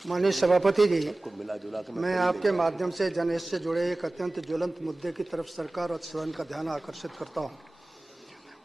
माननीय सभापति जी मिला जुला मैं आपके माध्यम से जनहित से जुड़े एक अत्यंत ज्वलंत मुद्दे की तरफ़ सरकार और सदन का ध्यान आकर्षित करता हूँ।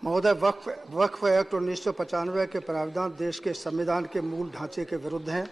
महोदय वक्फ वक्फ एक्ट उन्नीस के प्रावधान देश के संविधान के मूल ढांचे के विरुद्ध हैं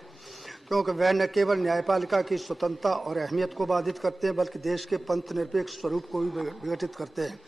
क्योंकि वह न केवल न्यायपालिका की स्वतंत्रता और अहमियत को बाधित करते हैं बल्कि देश के पंथ निरपेक्ष स्वरूप को भी विघटित करते हैं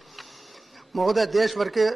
महोदय देश भर के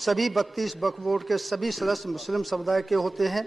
सभी बत्तीस वक्फ बोर्ड के सभी सदस्य मुस्लिम समुदाय के होते हैं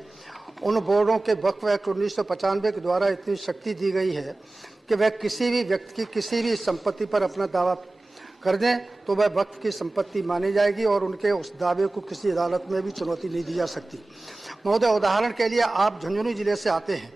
उन बोर्डों के वक्फ एक्ट उन्नीस के द्वारा इतनी शक्ति दी गई है कि वह किसी भी व्यक्ति की किसी भी संपत्ति पर अपना दावा कर दें तो वह वक्त की संपत्ति मानी जाएगी और उनके उस दावे को किसी अदालत में भी चुनौती नहीं दी जा सकती। महोदय, उदाहरण के लिए आप झुंझुनू ज़िले से आते हैं।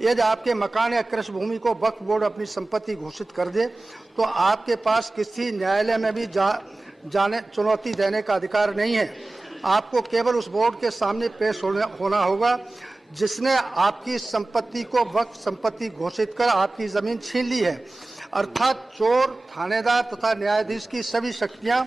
यदि आपके मकान या कृषि भूमि को वक्फ बोर्ड अपनी संपत्ति घोषित कर दे तो आपके पास किसी न्यायालय में भी जा, जाने, चुनौती देने का अधिकार नहीं है। आपको केवल उस बोर्ड के सामने पेश होने, होना होगा, जिसने आपकी संपत्ति को वक्फ संपत्ति घोषित कर आपकी ज़मीन छीन ली है। अर्थात चोर, थानेदार तथा न्यायाधीश की सभी शक्तियाँ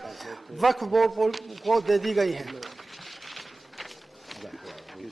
वक्फ बोर्ड को दे दी गई हैं।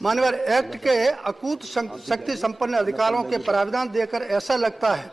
मानवर एक्ट के अकूत शक्ति संपन्न अधिकारों के प्रावधान देकर ऐसा लगता है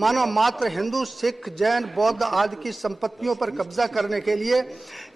मानो मात्र, हिंदू, सिख, जैन, बौद्ध आदि की संपत्तियों पर कब्जा करने के लिए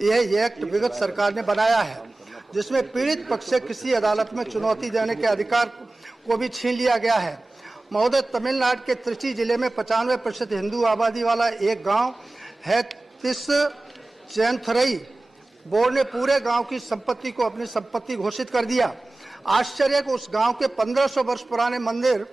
यह एक्ट विगत सरकार ने बनाया है, जिसमें पीड़ित पक्ष से किसी अदालत में चुनौती देने के अधिकार को भी छीन लिया गया है। महोदय, तमिलनाडु के त्रिची ज़िले में पचानवे प्रतिशत हिंदू आबादी वाला एक गाँव है, तिस चैनथरई बोर्ड ने पूरे गाँव की संपत्ति को अपनी संपत्ति घोषित कर दिया। आश्चर्य को उस गाँव के 1500 वर्ष पुराने मंदिर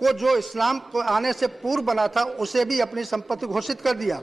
को जो इस्लाम को आने से पूर्व बना था उसे भी अपनी संपत्ति घोषित कर दिया।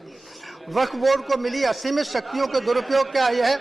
वक्फ बोर्ड को मिली असीमित शक्तियों के दुरुपयोग का यह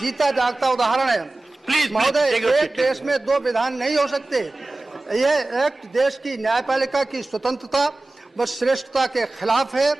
जीता जागता उदाहरण है। महोदय एक देश में दो विधान नहीं हो सकते। यह एक्ट देश की न्यायपालिका की स्वतंत्रता व श्रेष्ठता के खिलाफ है।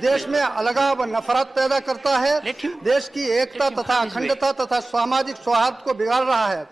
देश में अलगाव व नफरत पैदा करता है। देश की एकता तथा अखंडता तथा सामाजिक सौहार्द को बिगाड़ रहा है।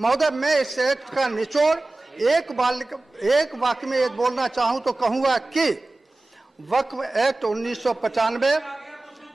महोदय मैं इस एक्ट का निचोड़ एक बाल एक वाक्य में ये बोलना चाहूँ तो कहूँगा कि वक्फ एक्ट उन्नीस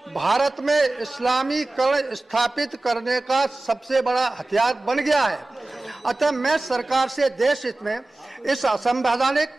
भारत में इस्लामीकरण स्थापित करने का सबसे बड़ा हथियार बन गया है। अतः मैं सरकार से देश हित में इस असंवैधानिक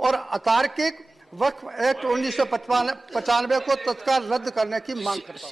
और अतार्किक वक्फ एक्ट उन्नीस को तत्काल रद्द करने की मांग करता हूँ।